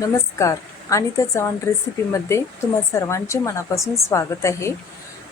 नमस्कार. आणि त्या चव्हाण रेसिपीमध्ये तुम्हा सर्वांचे मनापासून स्वागत आहे.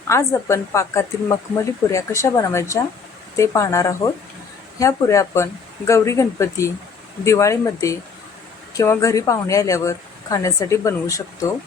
आज आपण पाकातील मखमली पुऱ्या कशा बनवायच्या ते पाहणार आहोत. ह्या पुऱ्या आपण गौरी गणपती दिवाळीमध्ये किंवा घरी पाहुणे आल्यावर खाण्यासाठी बनवू शकतो.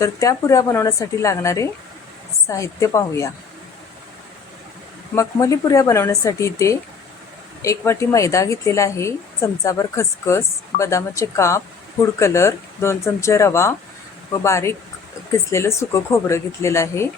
तर त्या पुऱ्या बनवण्यासाठी लागणारे साहित्य पाहूया. मखमली पुऱ्या बनवण्यासाठी ते एक वाटी मैदा घेतलेला आहे चमचाभर खसखस बदामाचे काप फूड कलर दोन चमचे रवा व बारीक किसलेलं सुकं खोबरं घेतलेलं आहे.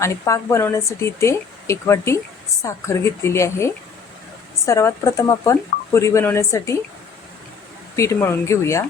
आणि पाक बनवण्यासाठी इथे एक वाटी साखर घेतलेली आहे. सर्वात प्रथम आपण पुरी बनवण्यासाठी पीठ मळून घेऊया.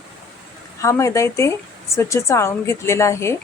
हा मैदा इथे स्वच्छ चाळून घेतलेला आहे.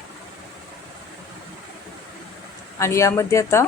आणि यामध्ये आता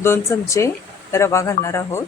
दोन चमचे रवा घालणार आहोत.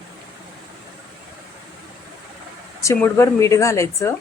चिमूटभर मीठ घालायचं.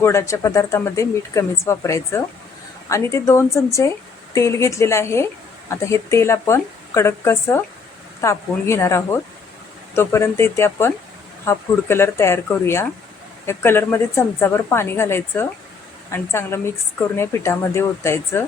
गोडाच्या पदार्थामध्ये मीठ कमीच वापरायचं. आणि ते दोन चमचे तेल घेतलेलं आहे. आता हे तेल आपण कडक कसं तापवून घेणार आहोत तोपर्यंत इथे आपण हा फूड कलर तयार करूया. या कलरमध्ये चमचाभर पाणी घालायचं आणि चांगलं मिक्स करून या पिठामध्ये ओतायचं.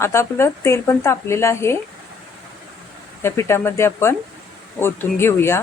आता आपलं तेल पण तापलेलं आहे. या पिठामध्ये आपण ओतून घेऊया.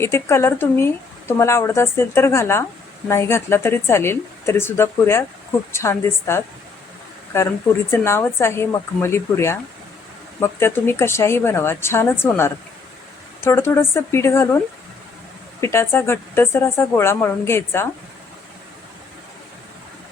इथे कलर तुम्ही तुम्हाला आवडत असेल तर घाला. नाही घातला तरी चालेल. तरीसुद्धा पुऱ्या खूप छान दिसतात. कारण पुरीचं नावच आहे मखमली पुऱ्या. मग त्या तुम्ही कशाही बनवा. छानच होणार. थोडं थोडंसं पीठ घालून पिठाचा घट्टसर असा गोळा मळून घ्यायचा.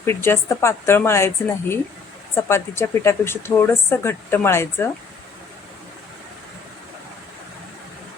पीठ जास्त पातळ मळायचं नाही. चपातीच्या पिठापेक्षा थोडंसं घट्ट मळायचं.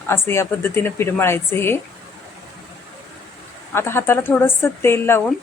असं या पद्धतीनं पीठ मळायचं हे. आता हाताला थोडंसं तेल लावून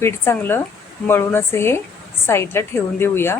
पीठ चांगलं मळून असं हे साईडला ठेवून देऊया.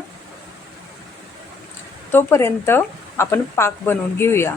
तोपर्यंत आपण पाक बनवून घेऊया.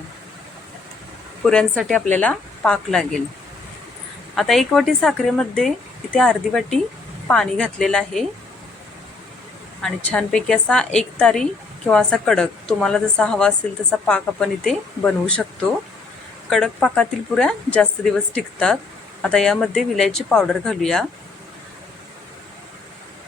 पुऱ्यांसाठी आपल्याला पाक लागेल. आता एक वाटी साखरेमध्ये इथे अर्धी वाटी पाणी घातलेलं आहे. आणि छानपैकी असा एक तारी किंवा असा कडक तुम्हाला जसा हवा असेल तसा पाक आपण इथे बनवू शकतो. कडक पाकातील पुऱ्या जास्त दिवस टिकतात. आता यामध्ये विलायची पावडर घालूया.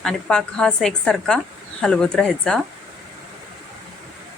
आणि पाक हा असा एकसारखा हलवत राहायचा.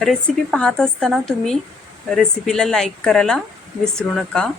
रेसिपी पाहत असताना तुम्ही रेसिपीला लाईक करायला विसरू नका.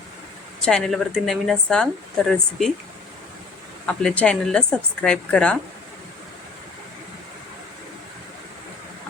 चॅनलवरती नवीन असाल तर रेसिपी आपल्या चॅनलला सबस्क्राईब करा.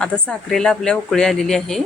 आता साखरेला आपल्या उकळी आलेली आहे.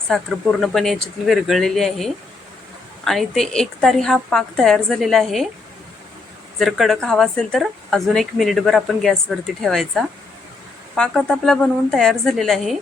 साखर पूर्णपणे याच्यातली विरघळलेली आहे. आणि ते एक तारी हा पाक तयार झालेला आहे. जर कडक हवा असेल तर अजून एक मिनिटभर आपण गॅसवरती ठेवायचा. पाक आता आपला बनवून तयार झालेला आहे.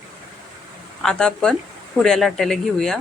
आता आपण पुऱ्या लाटायला घेऊया.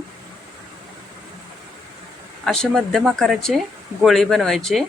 असे मध्यम आकाराचे गोळे बनवायचे.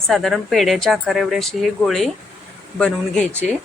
साधारण पेड्याच्या आकार एवढे असे हे गोळे बनवून घ्यायचे.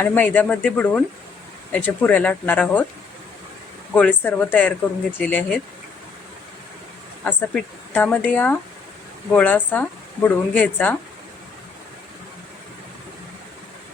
आणि मैद्यामध्ये बुडवून याच्या पुऱ्या लाटणार आहोत. गोळे सर्व तयार करून घेतलेले आहेत. असा पिठामध्ये हा गोळा असा बुडवून घ्यायचा.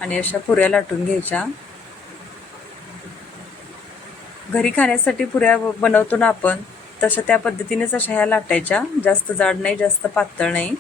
आणि अशा पुऱ्या लाटून घ्यायच्या. घरी खाण्यासाठी पुऱ्या बनवतो ना आपण तशा त्या पद्धतीनेच अशा ह्या लाटायच्या. जास्त जाड नाही जास्त पातळ नाही.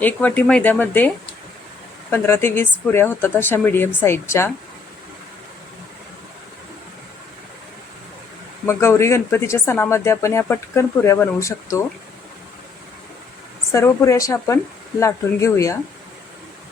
एक वाटी मैद्यामध्ये पंधरा ते वीस पुऱ्या होतात अशा मिडियम साईजच्या मग गौरी गणपतीच्या सणामध्ये आपण ह्या पटकन पुऱ्या बनवू शकतो. सर्व पुऱ्या अशा आपण लाटून घेऊया.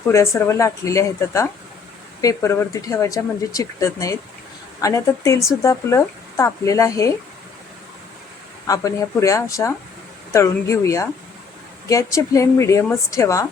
पुऱ्या सर्व लाटलेल्या आहेत आता. पेपरवरती ठेवायच्या म्हणजे चिकटत नाहीत. आणि आता तेलसुद्धा आपलं तापलेलं आहे. आपण ह्या पुऱ्या अशा तळून घेऊया. गॅसची फ्लेम मिडियमच ठेवा.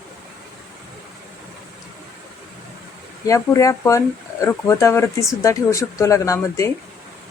या पुऱ्या आपण रुखवतावरती सुद्धा ठेवू शकतो लग्नामध्ये.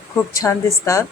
खूप छान दिसतात.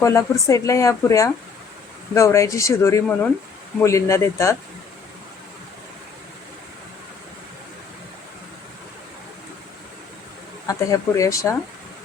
कोल्हापूर साईडला ह्या पुऱ्या गौराईची शिदोरी म्हणून मुलींना देतात. आता ह्या पुऱ्या अशा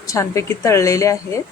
छानपैकी तळलेल्या आहेत.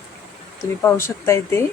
तुम्ही पाहू शकता इथे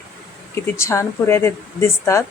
किती छान पुऱ्या दे दिसतात.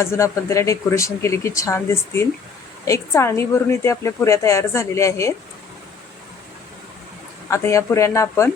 अजून आपण त्याला डेकोरेशन केले की छान दिसतील. एक चाळणीवरून इथे आपल्या पुऱ्या तयार झालेल्या आहेत. आता या पुऱ्यांना आपण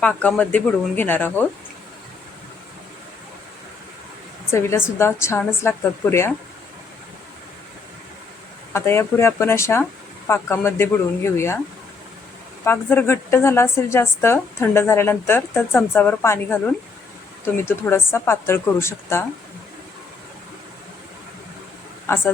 पाकामध्ये बुडवून घेणार आहोत. चवीला सुद्धा छानच लागतात पुऱ्या. आता या पुऱ्या आपण अशा पाकामध्ये बुडवून घेऊया. पाक जर घट्ट झाला असेल जास्त थंड झाल्यानंतर तर चमचावर पाणी घालून तुम्ही तो थोडासा पातळ करू शकता. असा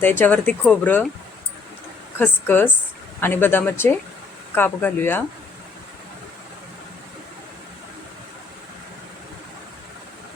त्याच्यावरती खोबरं खसखस आणि बदामाचे काप घालूया.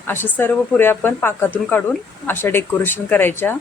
अशा सर्व पुऱ्या आपण पाकातून काढून अशा डेकोरेशन करायच्या.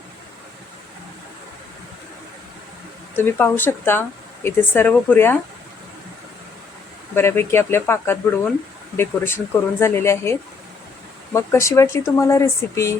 तुम्ही पाहू शकता इथे सर्व पुऱ्या बऱ्यापैकी आपल्या पाकात बुडवून डेकोरेशन करून झालेले आहेत. मग कशी वाटली तुम्हाला रेसिपी?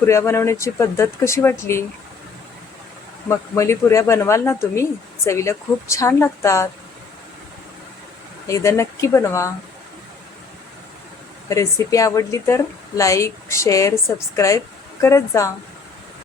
पुऱ्या बनवण्याची पद्धत कशी वाटली? मखमली पुऱ्या बनवाल ना तुम्ही? चवीला खूप छान लागतात. एकदा नक्की बनवा. रेसिपी आवडली तर लाईक शेअर सबस्क्राईब करत जा.